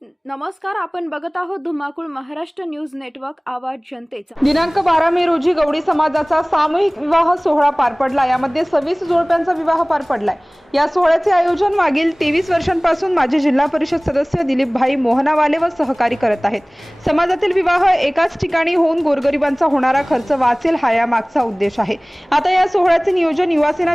नमस्कार आपण बघत आहोत धुमाकूळ महाराष्ट्र न्यूज नेटवर्क आवाज जनतेचा. दिनांक बारा मे रोजी गवडी समाजाचा सामूहिक विवाह सोहळा पार पडला. यामध्ये सव्वीस जोडप्यांचा विवाह पार पडलाय. या सोहळ्याचे आयोजन मागील तेवीस वर्षांपासून माजी जिल्हा परिषद सदस्य दिलीप भाई मोहनावाले व सहकारी करत आहेत. समाजातील विवाह एकाच ठिकाणी होऊन गोरगरिबांचा होणारा खर्च वाचेल हा या मागचा उद्देश आहे. आता या सोहळ्याचे नियोजन युवासेना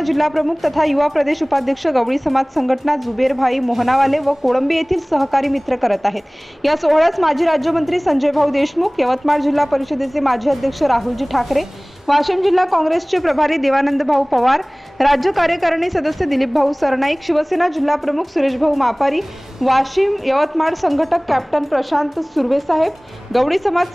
जिल्हा प्रमुख तथा युवा प्रदेश उपाध्यक्ष गवळी समाज संघटना जुबेर भाई मोहनावाले व कोळंबी येथील सहकारी मित्र करत आहेत. या सोहळ्यास माजी राज्यमंत्री संजय भाऊ देशमुख यवतमाळ जिल्हा परिषदेचे माजी अध्यक्ष राहुलजी ठाकरे वाशिम जिल्हा काँग्रेसचे प्रभारी देवानंद भाऊ पवार राज्य कार्यकारिणी सदस्य दिलीप भाऊ सरनाईक शिवसेना जिल्हा प्रमुख सुरेश भाऊ मापारी वाशिम यवतमाळ संघटक कॅप्टन प्रशांत सुर्वेसाहेब गवडी समाज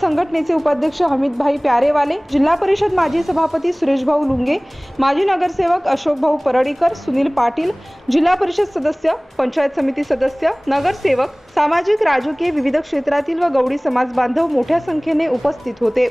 संघटनेचे उपाध्यक्ष हमीदभाई प्यारेवाले जिल्हा परिषद माजी सभापती सुरेश भाऊ लुंगे माजी नगरसेवक अशोक भाऊ परडीकर सुनील पाटील जिल्हा परिषद सदस्य पंचायत समिती सदस्य नगरसेवक सामाजिक राजकीय विविध क्षेत्रातील व गवडी समाज बांधव मोठ्या संख्येने उपस्थित होते.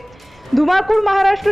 धुमाकूळ महाराष्ट्र